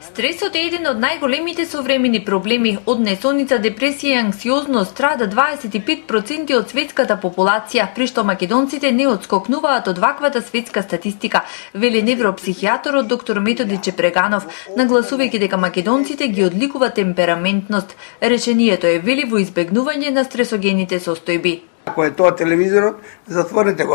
Стресот е еден од најголемите современи проблеми. Од несоница, депресија и анксиозност страда 25% од светската популација, при што македонците не одскокнуваат од ваквата светска статистика, вели невропсихијаторот доктор Методи Чепреганов, нагласувајќи дека македонците ги одликува темпераментност. Речението е вели во избегнување на стресогените состојби. Ако е тоа телевизорот, затворете го.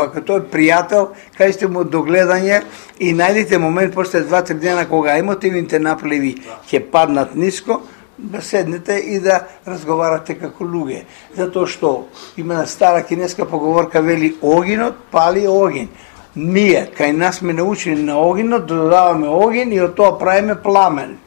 Ако тоа е пријател, кажете му до гледање и најдите момент после 2-3 дена кога емотивните напливи ќе паднат ниско, да седнете и да разговарате како луѓе. Затоа што има на стара кинеска поговорка вели огинот пали огин. Ние кај нас ме научени на огинот додаваме огин и од тоа правиме пламен.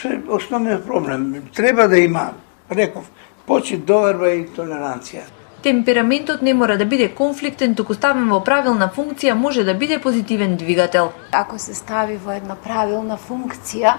Тоа е основниот проблем. Треба да има, реков, почит доверба и толеранција. Темпераментот не мора да биде конфликтен, туку ставен во правилна функција може да биде позитивен двигател. Ако се стави во една правилна функција,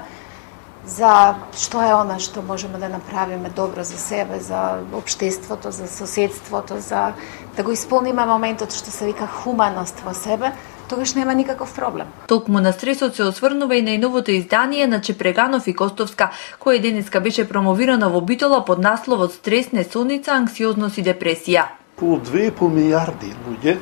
за што е она што можеме да направиме добро за себе, за обштеството, за соседството, за да го исполниме моментот што се вика хуманост во себе, тогаш нема никаков проблем. Токму на стресот се осврнува и најновото издание на Чепреганов и Костовска, кое денеска беше промовирано во Битола под насловот Стрес, несоница, анксиозност и депресија. Околу 2,5 милиарди луѓе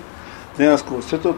денес во светот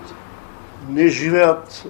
не живеат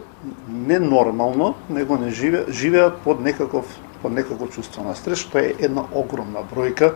ненормално, него не живеат, живеат под некаков под некакво чувство на стрес, што е една огромна бројка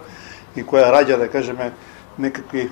и која раѓа, да кажеме, некакви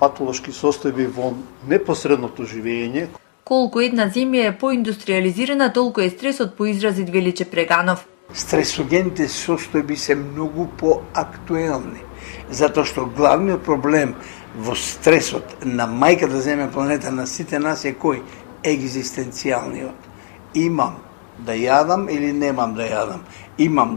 патолошки состојби во непосредното живење, Колку една земја е поиндустриализирана, толку е стресот по изразит Величе Преганов. Стресогените состојби се многу поактуелни, затоа што главниот проблем во стресот на мајката земја планета на сите нас е кој? Екзистенцијалниот. Имам да јадам или немам да јадам. Имам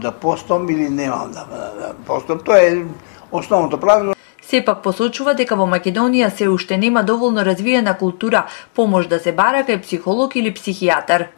да постам или немам да, да, да постам. Тоа е основното правило. Сепак посочува дека во Македонија се уште нема доволно развиена култура, помош да се бара кај психолог или психијатар.